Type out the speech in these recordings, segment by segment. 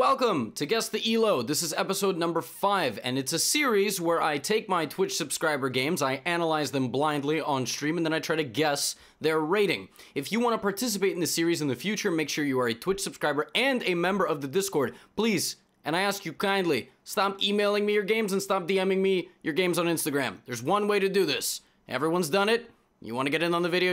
Welcome to Guess the Elo. This is episode number five, and it's a series where I take my Twitch subscriber games, I analyze them blindly on stream, and then I try to guess their rating. If you want to participate in the series in the future, make sure you are a Twitch subscriber and a member of the Discord. Please, and I ask you kindly, stop emailing me your games and stop DMing me your games on Instagram. There's one way to do this. Everyone's done it. You want to get in on the video,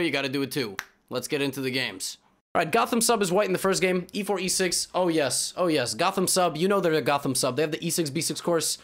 you got to do it too. Let's get into the games. All right, Gotham sub is white in the first game. E4, E6. Oh, yes. Oh, yes. Gotham sub. You know they're a Gotham sub. They have the E6, B6 course.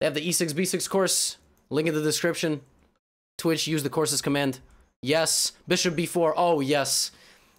They have the E6, B6 course. Link in the description. Twitch, use the courses command. Yes. Bishop B4. Oh, yes.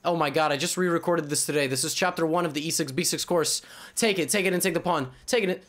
Oh my god, I just re-recorded this today. This is chapter 1 of the E6, B6 course. Take it, take it, and take the pawn. Taking it.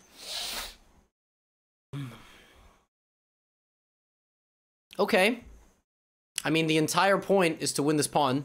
Okay. I mean, the entire point is to win this pawn,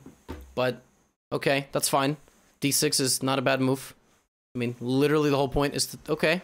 but okay, that's fine. D6 is not a bad move. I mean, literally the whole point is to... Okay.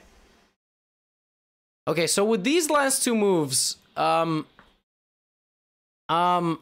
Okay, so with these last two moves, um... Um...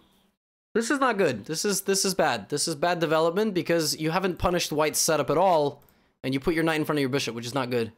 This is not good. This is this is bad. This is bad development because you haven't punished white's setup at all, and you put your knight in front of your bishop, which is not good.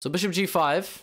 So bishop g5.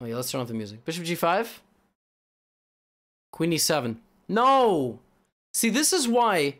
Oh yeah, let's turn off the music. Bishop g5. Queen e7. No! See, this is why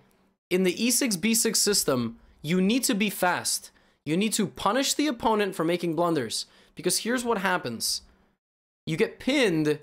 in the e6 b6 system, you need to be fast. You need to punish the opponent for making blunders. Because here's what happens. You get pinned,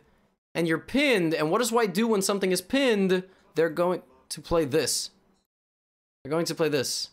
and you're pinned, and what does white do when something is pinned? They're going to play this. They're going to play this.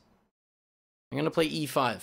I'm going to play e5.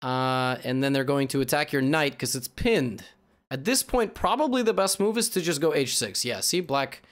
Uh, and then they're going to attack your knight because it's pinned. At this point, probably the best move is to just go h6. Yeah, see, black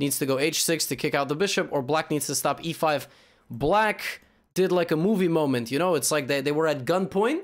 needs to go h6 to kick out the bishop, or black needs to stop e5. Black did like a movie moment, you know? It's like they, they were at gunpoint,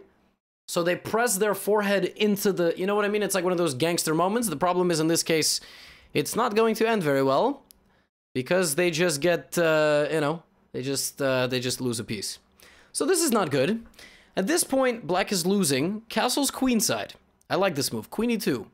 so they press their forehead into the... You know what I mean? It's like one of those gangster moments. The problem is, in this case, it's not going to end very well, because they just get, uh, you know, they just, uh, they just lose a piece. So this is not good. At this point, black is losing. Castle's queenside. I like this move. Queen e2.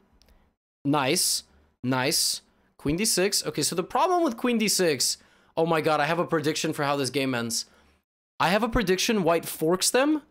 Nice. Nice. Queen d6. Okay, so the problem with queen d6... Oh my god, I have a prediction for how this game ends. I have a prediction white forks them.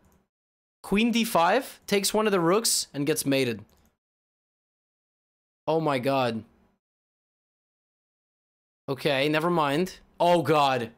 Queen d5 takes one of the rooks and gets mated. Oh my god. Okay, never mind. Oh god.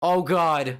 Oh god.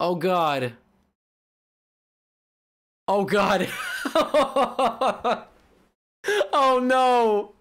Oh god. Oh god. oh no.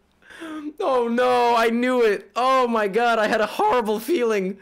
Oh no, I knew it. Oh my god, I had a horrible feeling.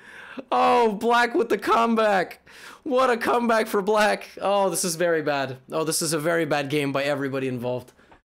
Oh, black with the comeback. What a comeback for black. Oh, this is very bad. Oh, this is a very bad game by everybody involved.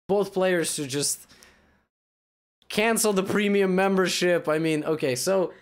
Both players should just cancel the premium membership. I mean, okay, so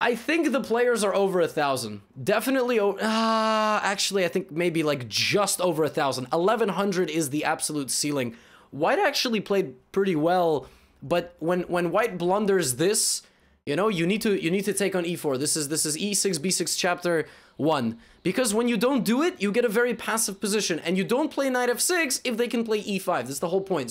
I think the players are over a thousand. Definitely, ah, uh, actually, I think maybe like just over a thousand. Eleven hundred is the absolute ceiling. White actually played pretty well, but when when White blunders this, you know, you need to you need to take on e4. This is this is e6 b6 chapter one because when you don't do it, you get a very passive position, and you don't play knight f6 if they can play e5. That's the whole point.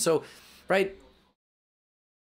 So, right.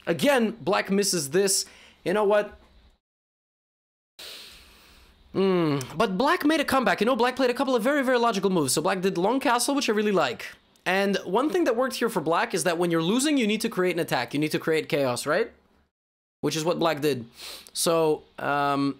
Again, Black misses this. You know what? Mm, but Black made a comeback. You know, Black played a couple of very, very logical moves. So Black did Long Castle, which I really like. And one thing that worked here for Black is that when you're losing, you need to create an attack. You need to create chaos, right? Which is what Black did. So, um...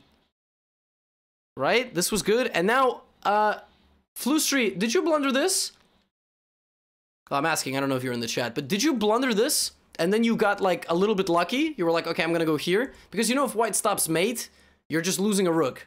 Right? This was good. And now, uh... Flustri, did you blunder this? I'm asking, I don't know if you're in the chat, but did you blunder this? And then you got, like, a little bit lucky? You were like, okay, I'm gonna go here? Because you know if white stops mate, you're just losing a rook.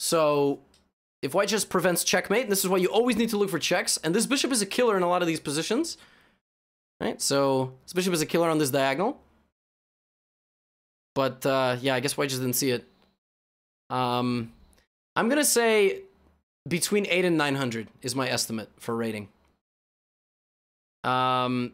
So if white just prevents checkmate, this is why you always need to look for checks. And this bishop is a killer in a lot of these positions. Right, so this bishop is a killer on this diagonal. But uh, yeah, I guess white just didn't see it. Um, I'm gonna say between 8 and 900 is my estimate for rating. Um,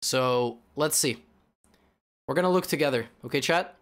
so let's see. We're gonna look together, okay, chat?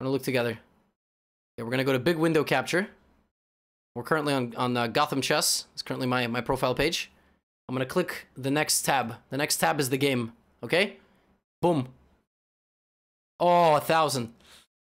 We're gonna look together. Okay, we're gonna go to big window capture. We're currently on, on uh, Gotham Chess. It's currently my, my profile page. I'm gonna click the next tab. The next tab is the game, okay? Boom. Oh, a thousand.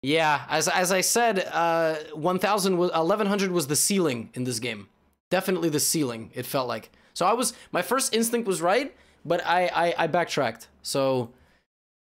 Yeah, as as I said, uh, one thousand was eleven hundred was the ceiling in this game. Definitely the ceiling. It felt like. So I was my first instinct was right, but I I, I backtracked. So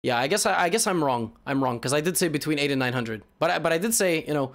yeah, I guess I, I guess I'm wrong. I'm wrong because I did say between eight and nine hundred. But I, but I did say you know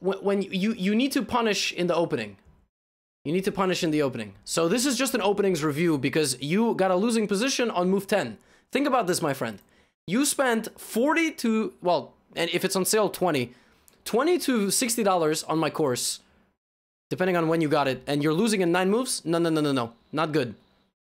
when, when you you need to punish in the opening. You need to punish in the opening. So this is just an openings review because you got a losing position on move 10. Think about this, my friend. You spent 40 to, well, and if it's on sale, 20. 20 to $60 on my course, depending on when you got it, and you're losing in nine moves? No, no, no, no, no. Not good.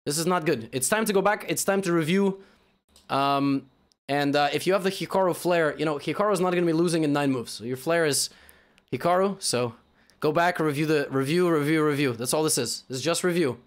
This is not good. It's time to go back. It's time to review. Um, and uh, if you have the Hikaru Flare, you know, Hikaru is not going to be losing in nine moves. So your Flare is Hikaru, so Go back, review the review, review, review. That's all this is. This is just review.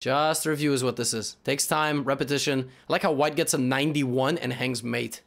Just review is what this is. Takes time, repetition. I like how White gets a 91 and hangs mate.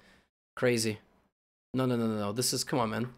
Crazy. No, no, no, no, no. This is, come on, man.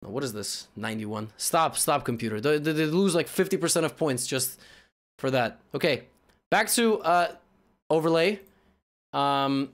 What is this? 91. Stop, stop, computer. They, they, they lose like 50% of points just for that. Okay, back to uh, overlay. Um,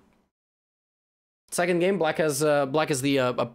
second game, Black has uh, Black has the uh,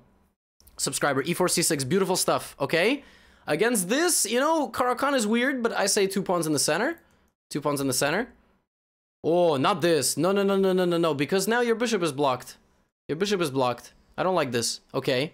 subscriber. E4C6, beautiful stuff, okay? Against this, you know, Caro-Kann is weird, but I say two pawns in the center. Two pawns in the center. Oh, not this. No, no, no, no, no, no, no, because now your bishop is blocked. Your bishop is blocked. I don't like this. Okay.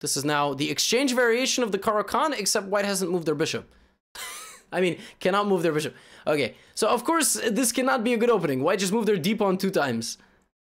This is now the exchange variation of the Caro-Kann, except white hasn't moved their bishop. I mean, cannot move their bishop. Okay, so of course, this cannot be a good opening. White just moved their d pawn two times.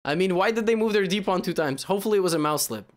I mean, why did they move their d pawn two times? Hopefully it was a mouse slip.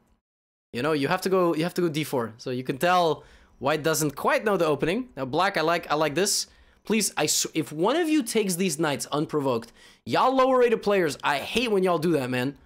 You know, you have to go. You have to go d4. So you can tell white doesn't quite know the opening. Now black, I like. I like this. Please, I if one of you takes these knights unprovoked, y'all lower rated players. I hate when y'all do that, man.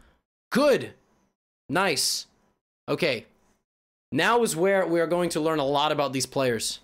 Good, nice. Okay, now is where we are going to learn a lot about these players.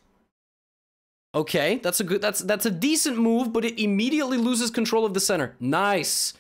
Okay, that's a good. That's that's a decent move, but it immediately loses control of the center. Nice,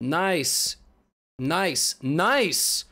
nice, nice, nice.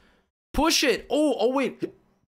Push it. Oh, oh wait.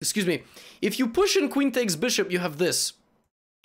Excuse me. If you push in queen takes bishop, you have this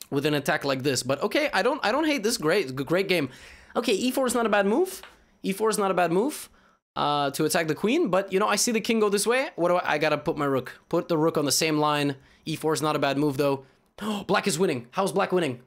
with an attack like this. But okay, I don't I don't hate this. Great, great game. Okay, e4 is not a bad move. e4 is not a bad move uh, to attack the queen. But you know, I see the king go this way. What do I? I gotta put my rook. Put the rook on the same line. e4 is not a bad move though. Oh, black is winning. How's black winning?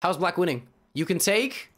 How's black winning? You can take.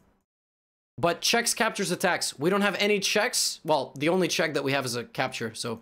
But checks captures attacks. We don't have any checks. Well, the only check that we have is a capture, so.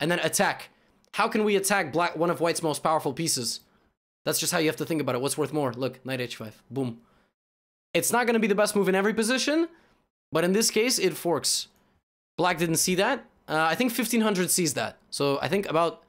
And then attack. How can we attack black one of white's most powerful pieces? That's just how you have to think about it. What's worth more? Look, knight h5. Boom. It's not going to be the best move in every position, but in this case, it forks. Black didn't see that. Uh, I think 1500 sees that. So I think about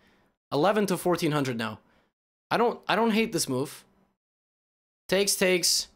11 to 1400 now. I don't I don't hate this move. Takes, takes.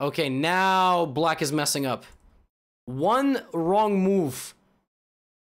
Okay, now black is messing up. One wrong move.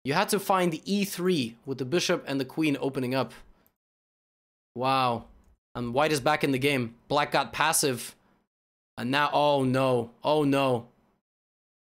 You had to find the e3 with the bishop and the queen opening up. Wow. And white is back in the game. Black got passive. And now, oh no. Oh no.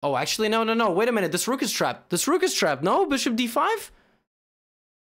Oh, actually, no, no, no. Wait a minute. This rook is trapped. This rook is trapped. No, bishop d5?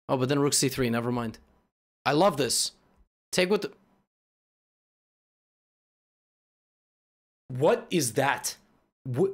Oh, but then rook c3. Never mind. I love this. Take with... the... What is that? What?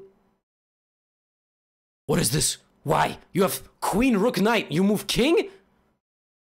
What is this? Why? You have queen, rook, knight. You move king?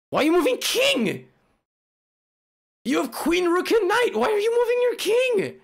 Why are you moving king? You have queen, rook, and knight. Why are you moving your king?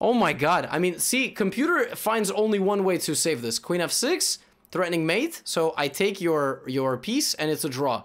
Oh my god. I mean, see, computer finds only one way to save this. Queen f6, threatening mate. So I take your, your piece and it's a draw.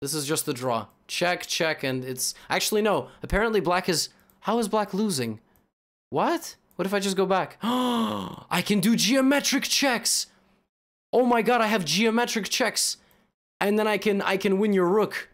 This is just a draw. Check, check, and it's... Actually, no. Apparently black is how is black losing? What? What if I just go back? I can do geometric checks. Oh my god, I have geometric checks. And then I can I can win your rook.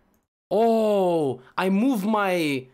Oh, I move my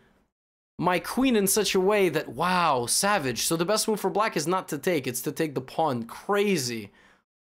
my queen in such a way that wow, savage. So the best move for black is not to take, it's to take the pawn. Crazy.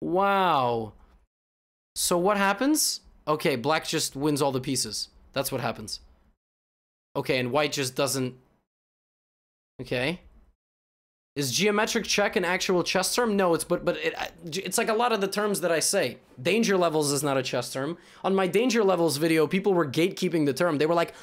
Wow. So what happens? Okay, black just wins all the pieces. That's what happens. Okay, and white just doesn't Okay. Is geometric check an actual chess term? No, it's but but it, it's like a lot of the terms that I say. Danger levels is not a chess term. On my danger levels video, people were gatekeeping the term. They were like,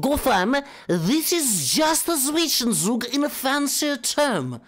Gotham, this is just a zwischenzug in a fancier term.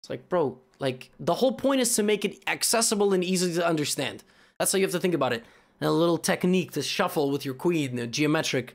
It's like, bro, like the whole point is to make it accessible and easy to understand. That's how you have to think about it. And a little technique to shuffle with your queen, geometric.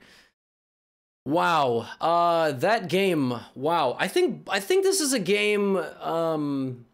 Wow, uh, that game. Wow, I think I think this is a game. Um,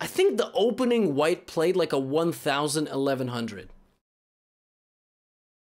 I think the opening white played like a 1,000, 1100.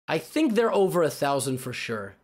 I think they're over a thousand for sure.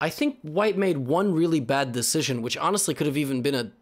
I think white made one really bad decision, which honestly could have even been a,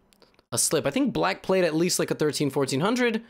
a slip. I think black played at least like a 13, 1400.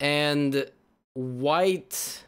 And white...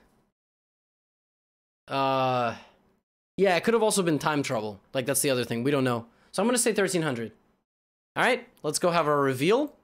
Uh... Yeah, it could have also been time trouble. Like, that's the other thing. We don't know. So I'm going to say 1300. All right, let's go have our reveal.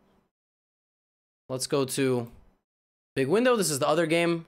Let's go to big window. This is the other game.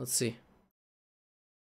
Let's see.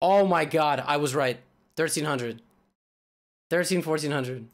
Oh my god, I was right. 1300. 13 1400.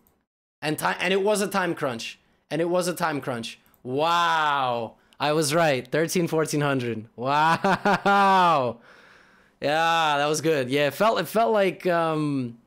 And time and it was a time crunch. And it was a time crunch. Wow. I was right. 13 1400. Wow. Yeah, that was good. Yeah, it felt it felt like um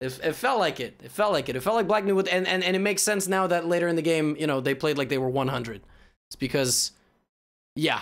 it, it felt like it. It felt like it. It felt like Black knew what and, and and it makes sense now that later in the game, you know, they played like they were 100. It's because yeah,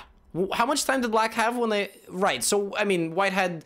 how much time did Black have when they... Right, so, I mean, White had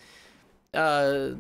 uh,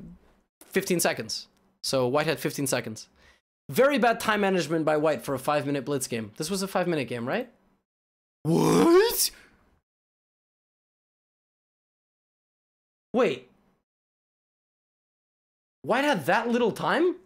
15 seconds. So White had 15 seconds. Very bad time management by White for a five-minute blitz game. This was a five-minute game, right? What? Wait. White had that little time?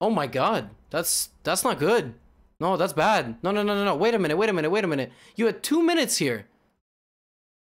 Oh my god. That's that's not good. No, that's bad. No, no, no, no, no. Wait a minute, wait a minute, wait a minute. You had two minutes here.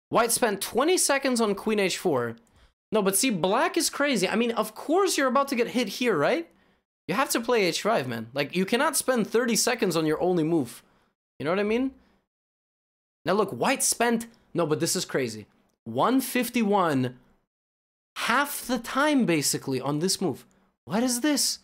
White spent 20 seconds on queen h4. No, but see, black is crazy. I mean, of course you're about to get hit here, right? You have to play h5, man. Like, you cannot spend 30 seconds on your only move. You know what I mean? Now look, white spent... No, but this is crazy. 151 half the time, basically, on this move. What is this?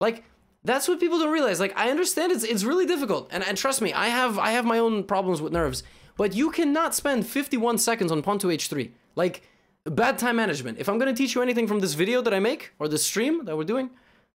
Like, that's what people don't realize. Like, I understand it's it's really difficult. And, and trust me, I have I have my own problems with nerves. But you cannot spend 51 seconds on pawn to h3. Like, bad time management. If I'm gonna teach you anything from this video that I make, or this stream that we're doing,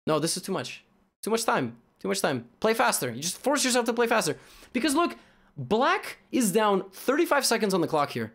no, this is too much. Too much time. Too much time. Play faster. You just force yourself to play faster. Because look, black is down 35 seconds on the clock here.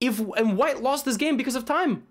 If And white lost this game because of time.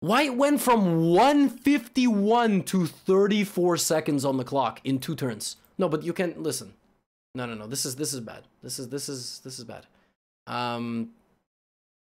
White went from 151 to 34 seconds on the clock in two turns. No, but you can listen. No, no, no. This is this is bad. This is this is this is bad. Um,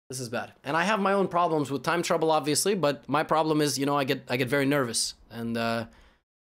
this is bad. And I have my own problems with time trouble, obviously. But my problem is, you know, I get I get very nervous, and uh,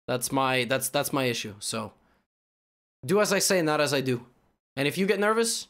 that's my that's that's my issue. So do as I say, not as I do. And if you get nervous,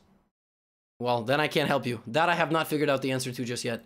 well, then I can't help you. That I have not figured out the answer to just yet.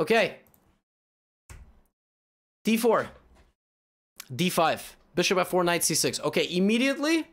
Okay. D4. D5. Bishop f4, knight c6. Okay, immediately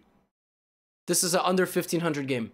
this is an under 1500 game.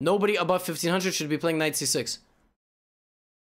Nobody above 1500 should be playing knight c6.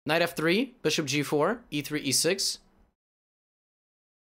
Knight f3, bishop g4, e3, e6.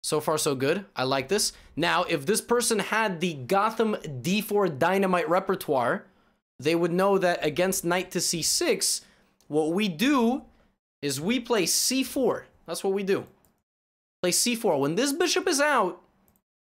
So far, so good. I like this. Now, if this person had the Gotham d4 dynamite repertoire, they would know that against knight to c6, what we do is we play c4. That's what we do. Play c4. When this bishop is out,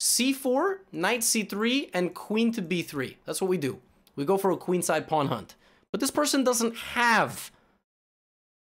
c4, knight c3, and queen to b3. That's what we do. We go for a queenside pawn hunt. But this person doesn't have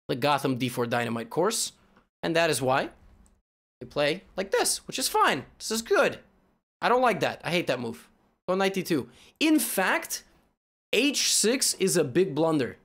the Gotham d4 dynamite course, and that is why they play like this, which is fine. This is good. I don't like that. I hate that move. Go knight d2. In fact, h6 is a big blunder.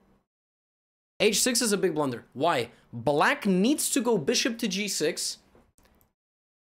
h6 is a big blunder. Why? Black needs to go bishop to g6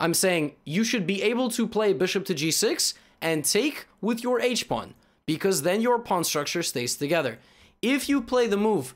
I'm saying you should be able to play bishop to g6 and take with your h-pawn, because then your pawn structure stays together. If you play the move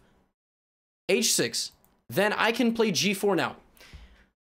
h6, then I can play g4 now.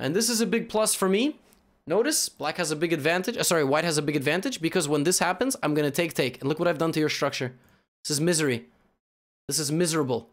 And this is a big plus for me. Notice, black has a big advantage. Uh, sorry, white has a big advantage, because when this happens, I'm going to take, take. And look what I've done to your structure. This is misery. This is miserable.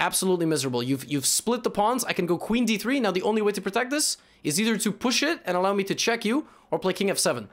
Absolutely miserable. You've, you've split the pawns. I can go queen d3. Now the only way to protect this is either to push it and allow me to check you or play king f7.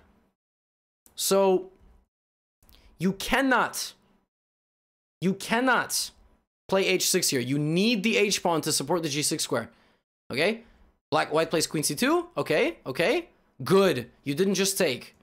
So you cannot, you cannot play h6 here. You need the h pawn to support the g6 square. Okay? Black, white plays queen c2. Okay, okay. Good. You didn't just take.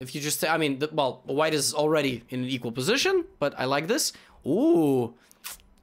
If you just, say I mean, the, well, white is already in an equal position, but I like this. Ooh,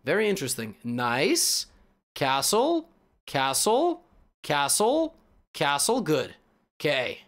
very interesting. Nice. Castle, castle, castle, castle. Good. Okay.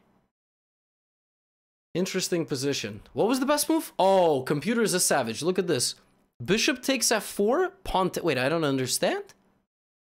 Interesting position. What was the best move? Oh, computer is a savage. Look at this. Bishop takes f4, pawn... Wait, I don't understand.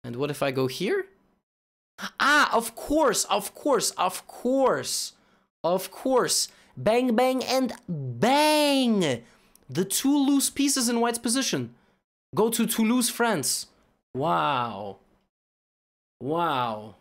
And what if I go here? Ah, of course, of course, of course. Of course. Bang, bang, and bang! The two loose pieces in white's position. Go to Toulouse, France. Wow. Wow.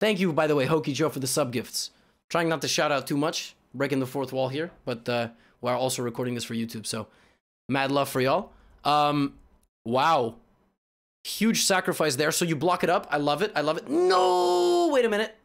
Thank you, by the way, Hokey Joe, for the sub gifts. Trying not to shout out too much, breaking the fourth wall here, but uh, we're also recording this for YouTube, so mad love for y'all. Um, wow. Huge sacrifice there, so you block it up. I love it. I love it. No! Wait a minute.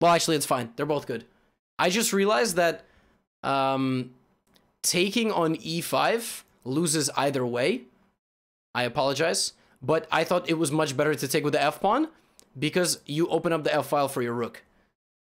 Well, actually, it's fine. They're both good. I just realized that um, taking on e5 loses either way. I apologize. But I thought it was much better to take with the f pawn because you open up the f file for your rook.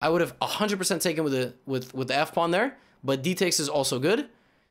I would have 100% taken with the with with the f pawn there, but d takes is also good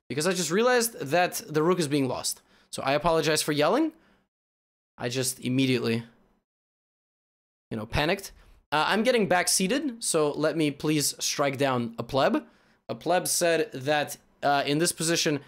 because I just realized that the rook is being lost. So I apologize for yelling. I just immediately, you know, panicked. Uh, I'm getting back seated, so let me please strike down a pleb. A pleb said that uh, in this position,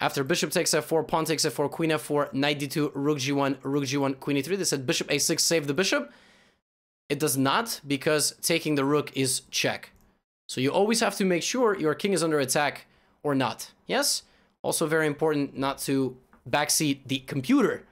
after bishop takes f4, pawn takes f4, queen f4, knight d2, rook g1, rook g1, queen e3, they said bishop a6, save the bishop. It does not, because taking the rook is check. So you always have to make sure your king is under attack or not. Yes? Also very important not to backseat the computer.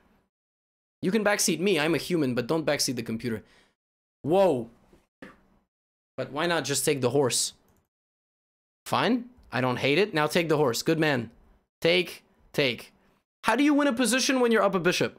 You can backseat me, I'm a human, but don't backseat the computer. Whoa. But why not just take the horse? Fine, I don't hate it. Now take the horse. Good man. Take, take. How do you win a position when you're up a bishop?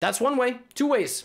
That's one way. Two ways.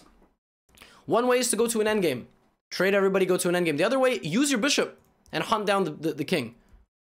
One way is to go to an endgame. Trade everybody, go to an endgame. The other way, use your bishop and hunt down the, the, the king.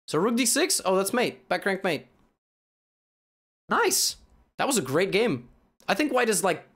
So rook d6, oh, that's mate. Back rank mate. Nice. That was a great game. I think white is like...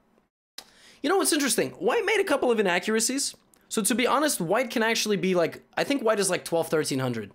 You know what's interesting? White made a couple of inaccuracies. So to be honest, white can actually be like... I think white is like 12, 1300.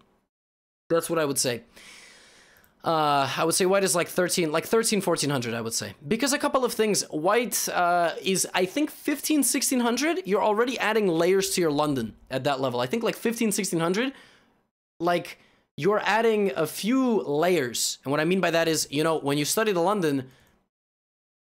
That's what I would say. Uh, I would say white is like 13, like 13, 1400, I would say. Because a couple of things, white uh, is, I think 15, 1600, you're already adding layers to your London at that level. I think like 15, 1600, like you're adding a few layers. And what I mean by that is, you know, when you study the London,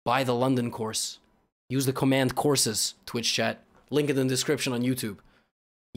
buy the London course. Use the command courses, Twitch chat. Link in the description on YouTube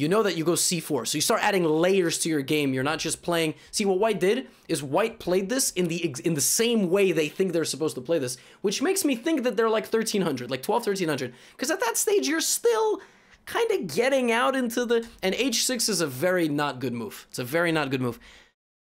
you know that you go c4. So you start adding layers to your game. You're not just playing. See what White did is White played this in the in the same way they think they're supposed to play this, which makes me think that they're like 1300, like 12 1300 because at that stage you're still kind of getting out into the and h6 is a very not good move. It's a very not good move.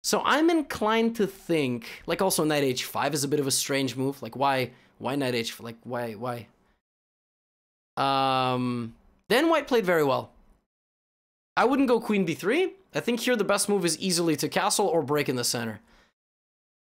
So I'm inclined to think like also knight h5 is a bit of a strange move. Like why why knight h like why why um then white played very well. I wouldn't go queen b3. I think here the best move is easily to castle or break in the center.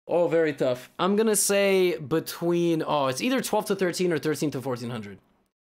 Oh, very tough. I'm gonna say between, oh, it's either 12 to 13 or 13 to 1400.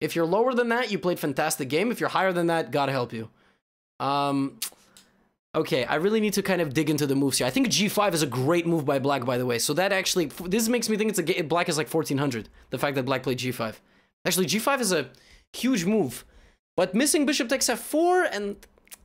If you're lower than that, you played fantastic game. If you're higher than that, God help you. Um, okay, I really need to kind of dig into the moves here. I think g5 is a great move by black, by the way. So that actually, this makes me think it's a black is like 1400. The fact that black played g5. Actually, g5 is a huge move. But missing bishop takes f4 and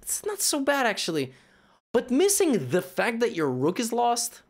it's not so bad actually. But missing the fact that your rook is lost,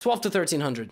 12 to 1300.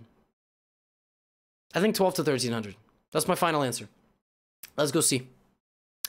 I think 12 to 1300. That's my final answer. Let's go see.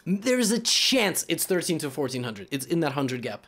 There's a chance it's 13 to 1400. It's in that 100 gap.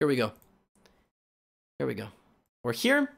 Here we go. Here we go. We're here.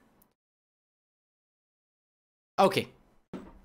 Okay.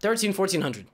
13, 1400.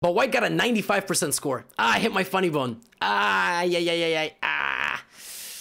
But White got a 95% score. Ah, I hit my funny bone. Ah, yeah, yeah, yeah, yeah. Ah,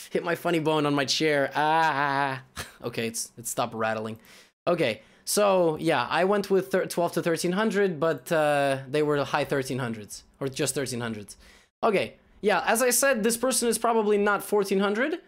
hit my funny bone on my chair. Ah. Okay, it's it stopped rattling. Okay, so yeah, I went with 12 to 1300, but uh, they were high 1300s or just 1300s. Okay, yeah, as I said, this person is probably not 1400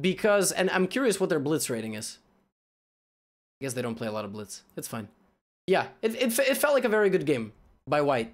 because, and I'm curious what their blitz rating is. I guess they don't play a lot of blitz. It's fine. Yeah, it, it, it felt like a very good game by White.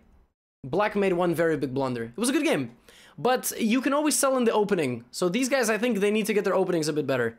Black made one very big blunder. It was a good game. But you can always sell in the opening. So these guys, I think they need to get their openings a bit better.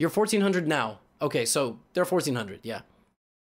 You're 1400 now. Okay, so they're 1400. Yeah,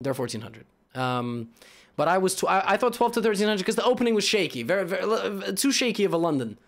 they're 1400. Um, but I was, I, I thought 12 to 1300 because the opening was shaky, very, very, too shaky of a London.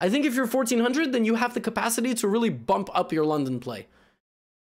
I think if you're 1400, then you have the capacity to really bump up your London play.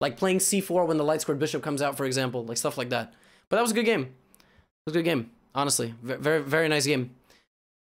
Like playing c4 when the light squared bishop comes out, for example, like stuff like that. But that was a good game. It was a good game, honestly. Very, very, nice game.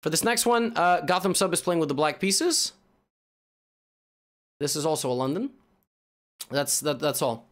For this next one, uh, Gotham Sub is playing with the black pieces. This is also a London. That's that. That's all.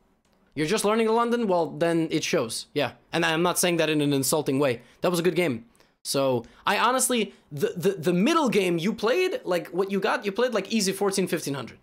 You're just learning a London? Well, then it shows. Yeah. And I'm not saying that in an insulting way. That was a good game. So I honestly, the, the, the middle game you played, like what you got, you played like easy 14, 1500.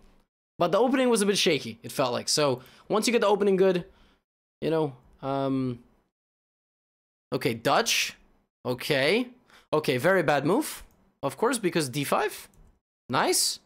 But the opening was a bit shaky, it felt like. So once you get the opening good, you know, um, okay, Dutch. Okay. Okay, very bad move. Of course, because d5. Nice.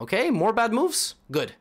Okay, more bad moves. Good.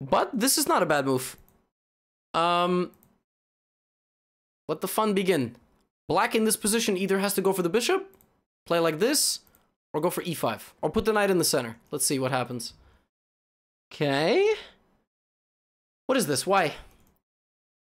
But this is not a bad move. Um, let the fun begin. Black in this position either has to go for the bishop, play like this, or go for e5. Or put the knight in the center. Let's see what happens. Okay. What is this? Why?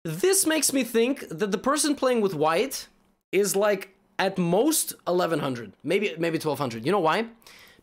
This makes me think that the person playing with white is like at most 1100, maybe maybe 1200. You know why?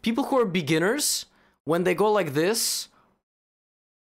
People who are beginners, when they go like this,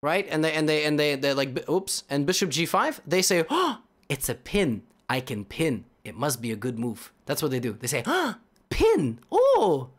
right? And they and they and they they like oops, and bishop g5, they say, "Oh, it's a pin. I can pin. It must be a good move." That's what they do. They say, "Ah, pin. Oh."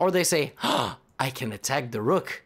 Or they say, "Ah, I can attack the rook."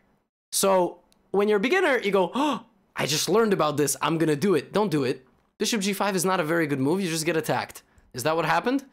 So, when you're a beginner, you go, "Oh, I just learned about this. I'm to do it." Don't do it. Bishop g5 is not a very good move. You just get attacked. Is that what happened?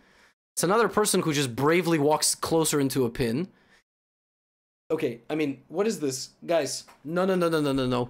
It's another person who just bravely walks closer into a pin. Okay, I mean, what is this? Guys, no, no, no, no, no, no, no.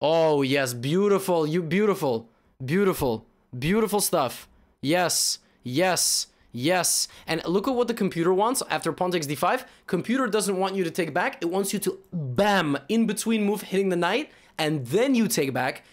Oh, yes, beautiful, you beautiful, beautiful, beautiful stuff. Yes, yes, yes. And look at what the computer wants after pawn takes d5. Computer doesn't want you to take back. It wants you to, bam, in between move, hitting the knight, and then you take back.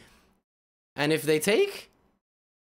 And if they take,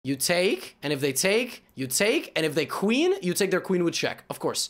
you take, and if they take, you take, and if they queen, you take their queen with check, of course.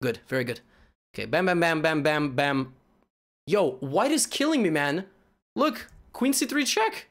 Good, very good. Okay, bam, bam, bam, bam, bam, bam. Yo, white is killing me, man. Look, queen c3 check.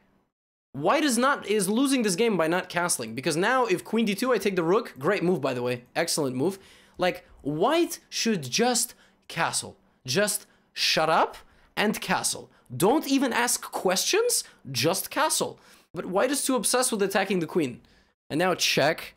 White is not is losing this game by not castling because now if queen d2 I take the rook, great move by the way, excellent move. Like white should just castle, just shut up and castle. Don't even ask questions, just castle. But white is too obsessed with attacking the queen. And now check.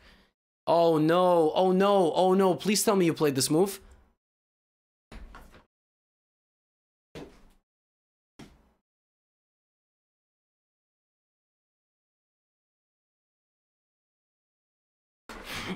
Oh no, oh no, oh no, please tell me you played this move.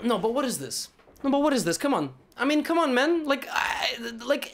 No, but what is this? No, but what is this? Come on. I mean, come on, man. Like, I, like,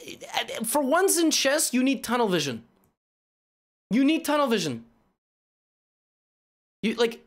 for once in chess, you need tunnel vision. You need tunnel vision. You, like,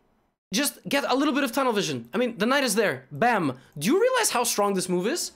just get a little bit of tunnel vision. I mean, the knight is there. Bam. Do you realize how strong this move is?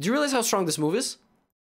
Do you realize how strong this move is?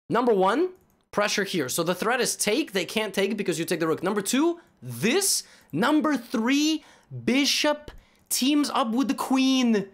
Number one, pressure here. So the threat is take. They can't take it because you take the rook. Number two, this. Number three, bishop teams up with the queen.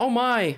Oh my.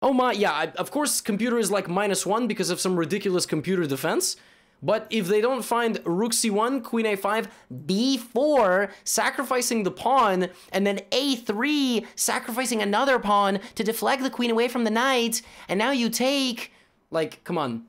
Oh my, yeah, I, of course computer is like minus one because of some ridiculous computer defense. But if they don't find rook c1, queen a5, b4, sacrificing the pawn, and then a3, sacrificing another pawn to deflect the queen away from the knight, and now you take... Like, come on.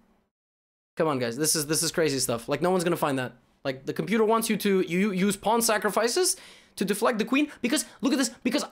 Come on, guys. This is this is crazy stuff. Like, no one's gonna find that. Like, the computer wants you to you use pawn sacrifices to deflect the queen because look at this because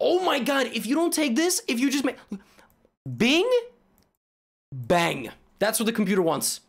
oh my god if you don't take this if you just make bing? Bang. That's what the computer wants.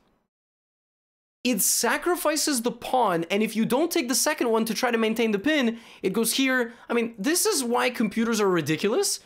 It sacrifices the pawn and if you don't take the second one to try to maintain the pin it goes here. I mean this is why computers are ridiculous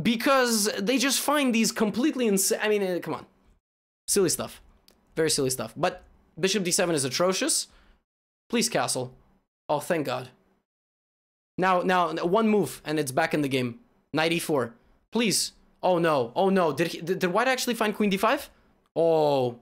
because they just find these completely insane i mean uh, come on. Silly stuff. Very silly stuff. But bishop d7 is atrocious. Please castle. Oh thank god. Now, now, one move, and it's back in the game. Knight e4. Please. Oh, no. Oh, no. Did, he, did, did White actually find queen d5? Oh.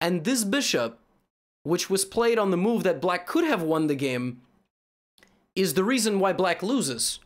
And this bishop, which was played on the move that black could have won the game, is the reason why black loses.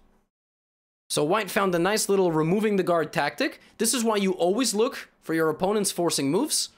So white found a nice little removing the guard tactic. This is why you always look for your opponent's forcing moves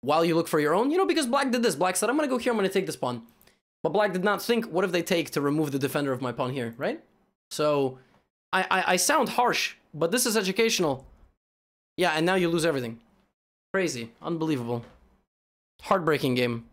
while you look for your own. You know, because black did this. Black said, I'm going to go here, I'm going to take this pawn. But black did not think, what if they take to remove the defender of my pawn here, right? So I, I, I sound harsh, but this is educational. Yeah, and now you lose everything. Crazy. Unbelievable. Heartbreaking game.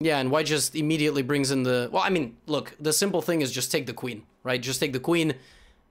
Yeah, and white just immediately brings in the... Well, I mean, look, the simple thing is just take the queen, right? Just take the queen.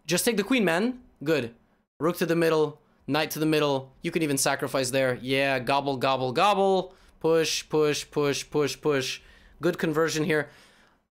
Just take the queen, man. Good. Rook to the middle, knight to the middle. You can even sacrifice there. Yeah, gobble, gobble, gobble. Push, push, push, push, push. Good conversion here.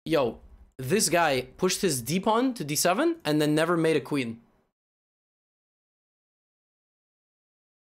Yo, this guy pushed his d pawn to d7 and then never made a queen.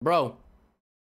Bro.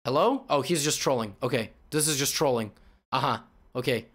Hello? Oh, he's just trolling. Okay, this is just trolling. Uh-huh. Okay.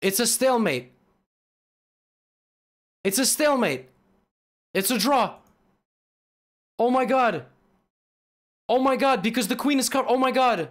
It's a stalemate. It's a stalemate. It's a draw. Oh my god. Oh my god, because the queen is covered. Oh my god.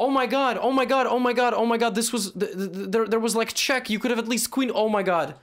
Oh my god. Oh my god. Oh my god. Oh my god. This was th th there there was like check. You could have at least queen. Oh my god.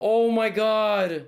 Oh my god.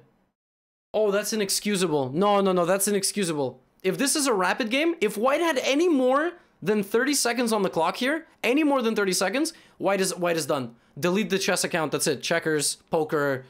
Oh, that's inexcusable. No, no, no, that's inexcusable. If this is a rapid game, if white had any more than 30 seconds on the clock here, any more than 30 seconds, white is white is done. Delete the chess account. That's it. Checkers, poker,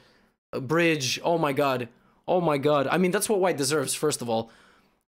uh, bridge. Oh my god. Oh my god. I mean, that's what white deserves first of all.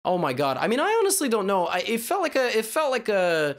Oh my god. I mean, I honestly don't know. I, it felt like a it felt like a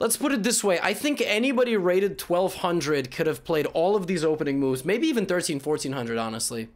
Let's put it this way. I think anybody rated 1200 could have played all of these opening moves, maybe even 13 1400 honestly.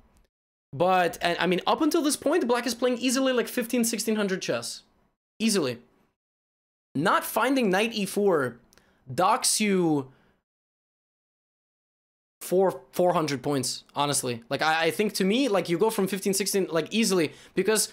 But, and, I mean, up until this point, Black is playing easily like 15, 1600 chess. Easily. Not finding knight e4 docks you four 400 points, honestly. Like, I, I think to me, like, you go from 15, 16, like, easily, because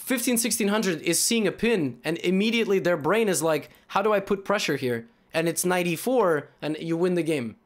15, 1600 is seeing a pin, and immediately their brain is like, how do I put pressure here? And it's 94 and you win the game.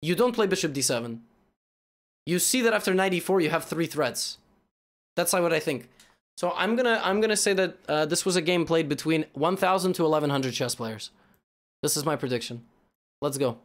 You don't play bishop d7 you see that after 94 you have three threats. That's like what I think. So I'm gonna I'm gonna say that uh, this was a game played between 1,000 to 1,100 chess players. This is my prediction. Let's go.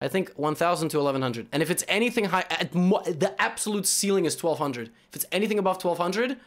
I think 1,000 to 1,100. And if it's anything high, the absolute ceiling is 1,200. If it's anything above 1,200,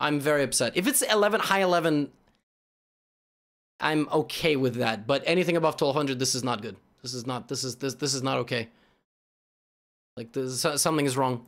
I'm very upset. If it's 11 high 11, I'm okay with that. But anything above 1,200, this is not good. This is not. This is this this is not okay. Like, this, something is wrong.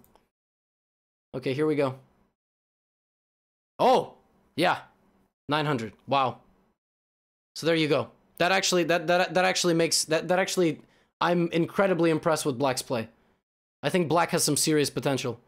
Okay, here we go. Oh! Yeah. 900. Wow. So there you go. That actually, that, that, that actually makes, that, that actually, I'm incredibly impressed with Black's play. I think Black has some serious potential.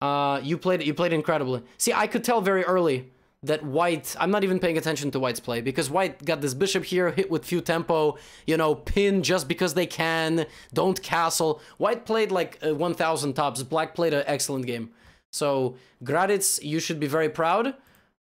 Uh, you played, you played incredibly. See, I could tell very early that White, I'm not even paying attention to White's play because White got this bishop here, hit with few tempo, you know, pin just because they can, don't castle. White played like 1,000 tops, Black played an excellent game. So, Graditz, you should be very proud.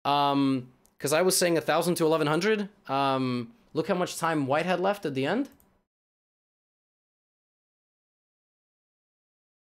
Um, because I was saying 1,000 to 1,100. Um, look how much time White had left at the end.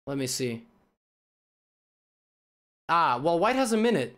Let me see. Ah, well, White has a minute.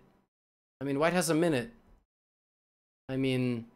I mean, White has a minute. I mean,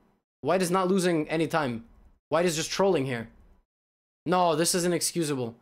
White is not losing any time. White is just trolling here. No, this is inexcusable.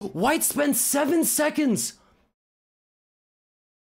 White spent seven seconds.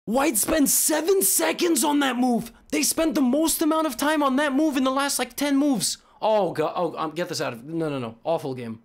White spent seven seconds on that move. They spent the most amount of time on that move in the last like 10 moves. Oh, God. Oh, um, get this out of... No, no, no. Awful game.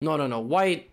No, no, no. White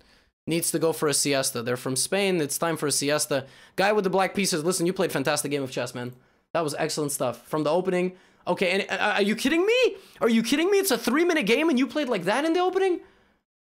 needs to go for a siesta. They're from Spain. It's time for a siesta. Guy with the black pieces. Listen, you played fantastic game of chess, man. That was excellent stuff from the opening. Okay, and uh, are you kidding me? Are you kidding me? It's a three minute game and you played like that in the opening?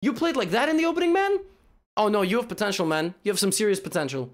You played like that in the opening, man? Oh no, you have potential, man. You have some serious potential.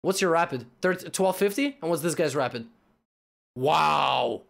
What's your rapid? 1250? And what's this guy's rapid? Wow.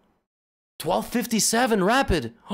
1257 rapid.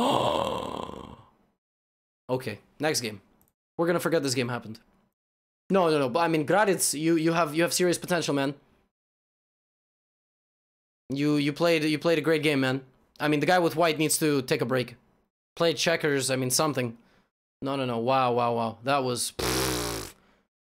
okay, next game. We're gonna forget this game happened. No, no, no. But I mean, Graditz, you you have you have serious potential, man. You you played you played a great game, man. I mean, the guy with white needs to take a break. Play checkers. I mean, something. No, no, no. Wow, wow, wow. That was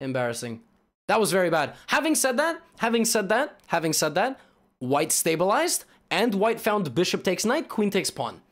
embarrassing. That was very bad. Having said that, having said that, having said that, white stabilized, and white found bishop takes knight, queen takes pawn.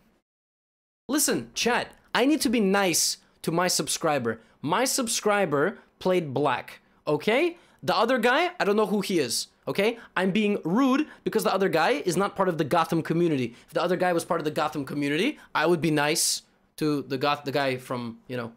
Listen, chat, I need to be nice to my subscriber. My subscriber played black, okay? The other guy, I don't know who he is, okay? I'm being rude because the other guy is not part of the Gotham community. If the other guy was part of the Gotham community, I would be nice to the goth the guy from, you know.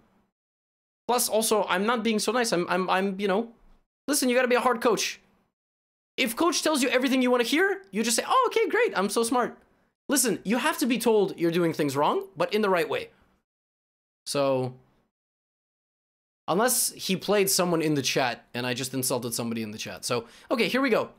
Plus also, I'm not being so nice. I'm I'm I'm, you know, listen, you got to be a hard coach. If coach tells you everything you want to hear, you just say, "Oh, okay, great. I'm so smart." Listen, you have to be told you're doing things wrong, but in the right way. So, unless he played someone in the chat and I just insulted somebody in the chat. So, okay, here we go.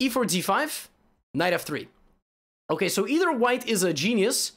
e4, d5, knight f3. Okay, so either white is a genius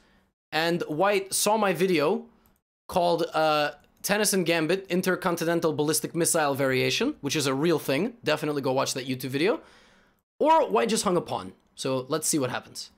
and white saw my video called uh, Tennison Gambit Intercontinental Ballistic Missile Variation, which is a real thing. Definitely go watch that YouTube video. Or white just hung a pawn. So let's see what happens.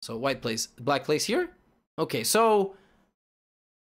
So white plays, black plays here. Okay, so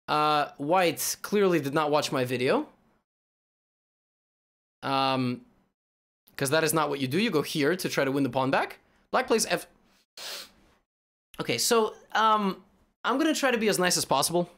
uh, white clearly did not watch my video. Um, because that is not what you do. You go here to try to win the pawn back. Black plays F. Okay, so um, I'm gonna try to be as nice as possible.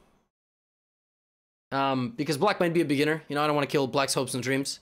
Um, because black might be a beginner. You know, I don't want to kill black's hopes and dreams.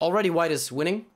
Already white is winning.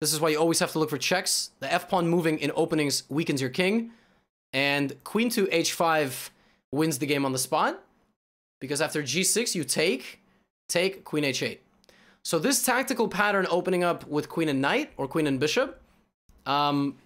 This is why you always have to look for checks. The f-pawn moving in openings weakens your king. And queen to h5 wins the game on the spot. Because after g6, you take, take, queen h8. So this tactical pattern opening up with queen and knight, or queen and bishop, um,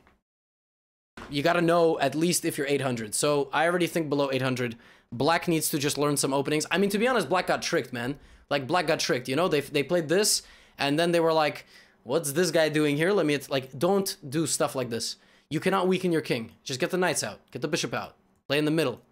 you gotta know at least if you're 800. So I already think below 800. Black needs to just learn some openings. I mean, to be honest, Black got tricked, man. Like, Black got tricked, you know? They, they played this, and then they were like, what's this guy doing here? Let me, it's like, don't do stuff like this. You cannot weaken your king. Just get the knights out. Get the bishop out. Play in the middle.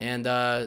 And, uh...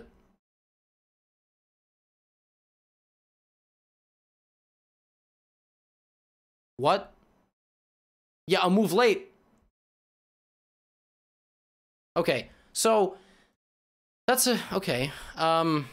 What? Yeah, I'll move late. Okay, so... That's a... Okay, um...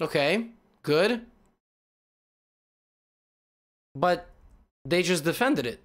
Okay, good. But they just defended it.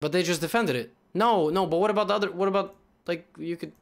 But they just defended it. No, no, but what about the other, what about, like, you could,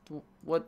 what?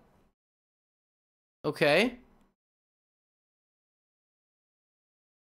Okay.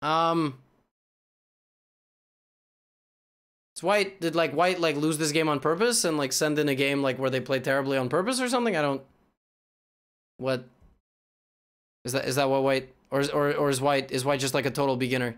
Um. It's White, did, like, White, like, lose this game on purpose and, like, send in a game, like, where they played terribly on purpose or something? I don't, what? Is that, is that what White, or is, or, or is White, is White just, like, a total beginner?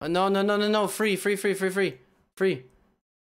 Uh, no, no, no, no, no, free, free, free, free, free, free.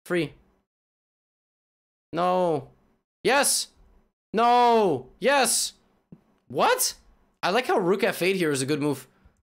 Free. No. Yes. No. Yes. What? I like how Rook F8 here is a good move.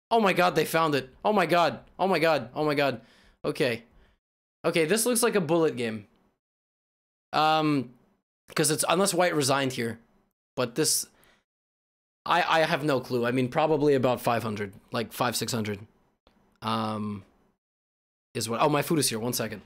Oh my god, they found it. Oh my god. Oh my god. Oh my god. Okay. Okay, this looks like a bullet game. Um, because it's, unless White resigned here. But this, I, I have no clue. I mean, probably about 500. Like, 5, 600. Um, is what, oh, my food is here. One second.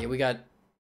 Yeah, we got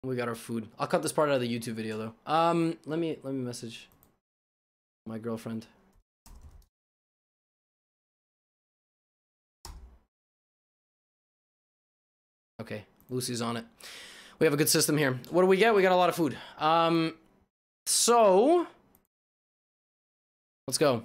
we got our food. I'll cut this part out of the YouTube video though. Um, let me let me message my girlfriend. Okay, Lucy's on it. We have a good system here. What do we get? We got a lot of food. Um, so let's go.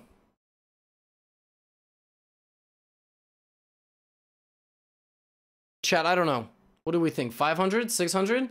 Chat, I don't know. What do we think? 500? 600?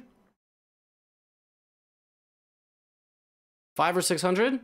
5 or 600?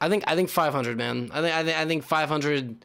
I think I think 500, man. I think I think I think 500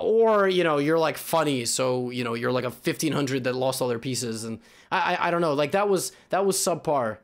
or you know you're like funny so you know you're like a 1500 that lost all their pieces and I, I i don't know like that was that was subpar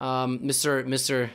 um mr mr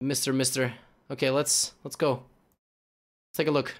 mr mr Okay, let's let's go. Let's take a look.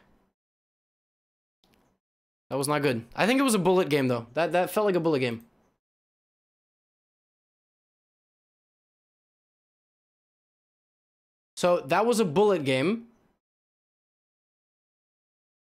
That was not good. I think it was a bullet game though. That that felt like a bullet game. So that was a bullet game.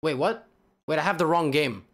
Wait, what? Wait, I have the wrong game.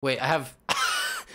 Wait, I have...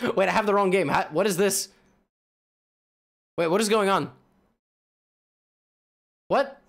Wait, I have the wrong game. What is this? Wait, what is going on? What?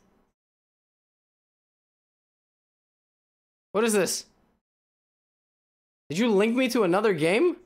What is this? Did you link me to another game?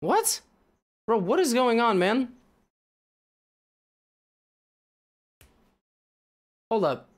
What? Bro, what is going on, man? Hold up.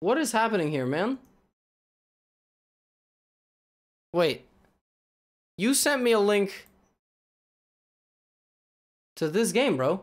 What is happening here, man? Wait. You sent me a link to this game, bro.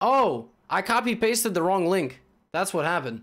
Oh, I copy pasted the wrong link. That's what happened.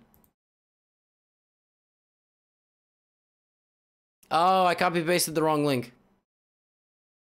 Oh, I copy pasted the wrong link.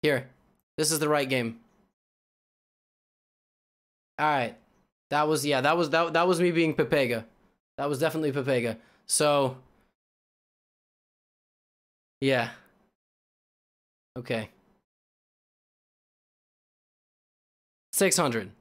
Here. This is the right game. All right. That was yeah, that was that that was me being Pepega. That was definitely Pepega. So yeah. Okay. 600.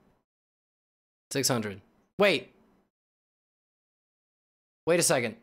600. Wait. Wait a second.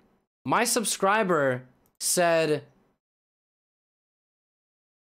My subscriber said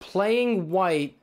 playing white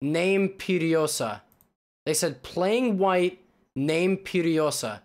name Piriosa. They said playing white name Piriosa.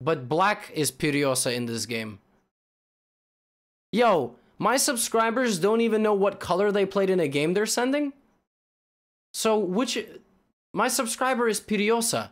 But black is Piriosa in this game. Yo, my subscribers don't even know what color they played in a game they're sending? So which my subscriber is Piriosa.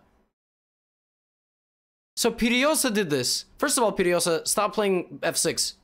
So Piriosa did this. First of all, Piriosa, stop playing f6.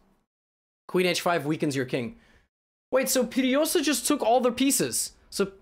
Queen h5 weakens your king. Wait, so Piriosa just took all the pieces. So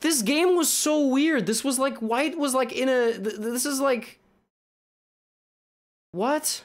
this game was so weird. This was like white was like in a this is like what?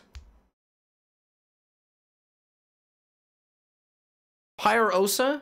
Pyrosa?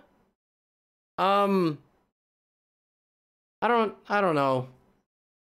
Um I don't I don't know.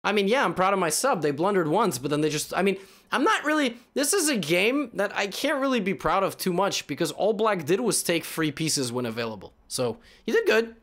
I mean, yeah, I'm proud of my sub. They blundered once, but then they just I mean, I'm not really this is a game that I can't really be proud of too much because all black did was take free pieces when available. So, you did good.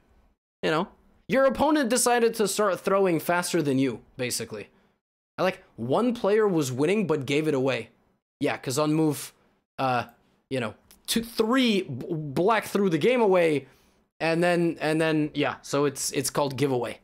You know, your opponent decided to start throwing faster than you, basically. I like one player was winning but gave it away. Yeah, cuz on move uh, you know, two three black threw the game away and then and then yeah, so it's it's called giveaway.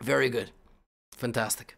Very good. Fantastic.